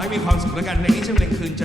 ให้มีความสุขแล้วกันในลงนี้ชื่อเพลงคืนใจ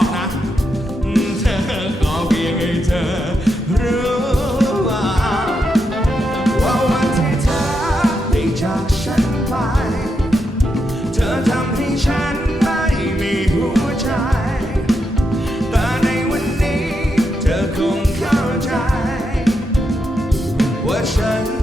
worship.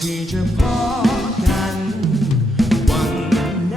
ที่จะพอกันวันไหน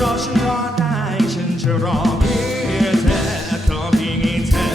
รอฉันรอได้ฉันจะรอเพียงเธอขอเพียงเธอ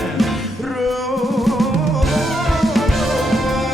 รู้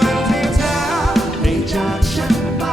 วันที่เธอได้จากฉันไป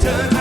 เธอ